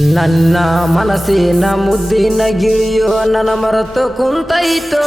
ನನ್ನ ಮನಸ್ಸಿನ ಮುದ್ದಿನ ಗಿಳಿಯೋ ನನ್ನ ಮರೆತು ಕುಂತೈತೋ.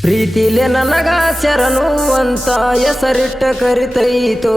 ಪ್ರೀತಿಲೆ ನನಗ ಶರಣು ಅಂತ ಹೆಸರಿಟ್ಟ ಕರಿತೈತೋ.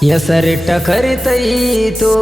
ಹೆಸರಿಟ್ಟ ಕರಿತೈತೋ.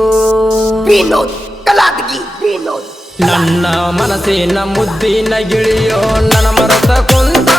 ನನ್ನ ಮನಸ್ಸಿನ ಮುದ್ದಿನ ಗಿಳಿಯೋ ನನ್ನ ಮರತ ಕುಂತ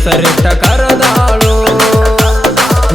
ಹೆಸರಿಟ್ಟ ಕರದಾಳು.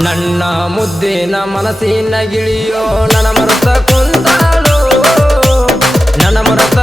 ನನ್ನ ಮುದ್ದಿನ ಮನಸ್ಸಿನ ಗಿಳಿಯೋ ನನ್ನ ಮರತ ಕುಂತಾಳು. ನನ್ನ ಮರತ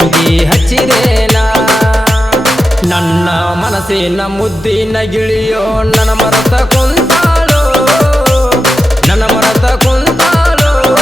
ಅಂಗಿ ಹಚ್ಚಿದೇನ? ನನ್ನ ಮನಸ್ಸಿನ ಮುದ್ದಿನ ಗಿಳಿಯೋ, ನನ್ನ ಮರತ ಕುಂತಾಳೋ? ನನ್ನ ಮರತ ಕುಂತಾಳೋ?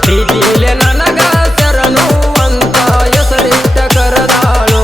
ಪ್ರೀತಿಲೆ ನನಗ ಶರಣು ಅಂತ ಹೆಸರಿಟ್ಟ ಕರದಾಳು?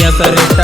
ಹೆಸರಿಟ್ಟ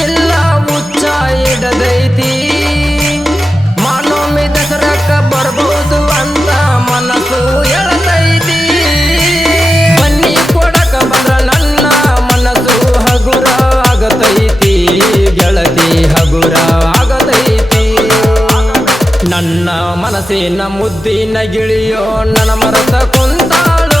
ಹಸಿನ ಮುದ್ದಿನ ಗಿಳಿಯೋ ನನ್ನ ಮರತ ಕುಂದಾಳು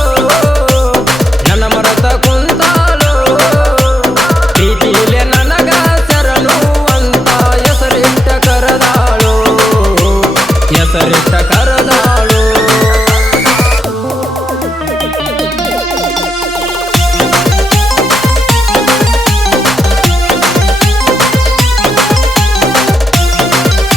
ನನ್ನ ಮರತ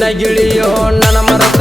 ನಗಿಳಿಯೋ ನನ್ನ ಮರತ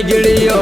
ಗಿಳಿಯೋ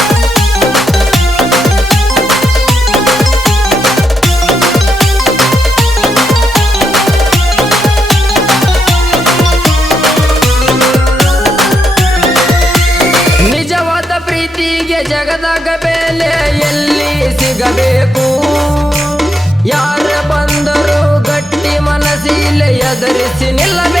ಎದರಿಸಿ ನಿಲ್ಲಬೇಕು.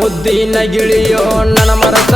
ಮುದ್ದಿನ ಗಿಳಿಯೋ ನನ್ನ ಮರತ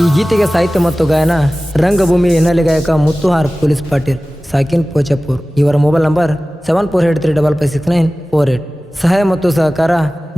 ಈ ಗೀತೆಗೆ ಸಾಹಿತ್ಯ ಮತ್ತು ಗಾಯನ ರಂಗಭೂಮಿ ಹಿನ್ನೆಲೆ ಗಾಯಕ ಮುತ್ತುಹಾರ್ ಪೊಲೀಸ್ ಪಾಟೀಲ್, ಸಾಕಿನ್ ಪೋಚಪುರ್ ಇವರ mobile number seven four eight three double five six nine four eight. ಸಹಾಯ ಮತ್ತು ಸಹಕಾರ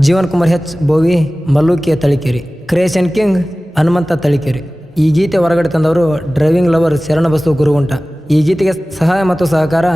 ಜೀವನ್ ಕುಮಾರ್ ಹೆಚ್ ಬೋವಿ, ಮಲ್ಲುಕಿಯ ತಳಿಕೆರಿ. Creation king Hanumanta Talikeri. ಈ ಗೀತೆ ಹೊರಗಡೆ ತಂದವರು ಡ್ರೈವಿಂಗ್ ಲವರ್ ಶರಣ ಶರಣಬಸು ಗುರುಗುಂಟ. ಈ ಗೀತೆಗೆ ಸಹಾಯ ಮತ್ತು ಸಹಕಾರ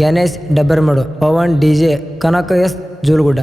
ಗ್ಯಾನೇಶ್ ಡಬ್ಬರ್ಮಡು, ಪವನ್ ಡಿಜೆ ಕನಕ ಎಸ್ ಜೂಲುಗುಡ್ಡ.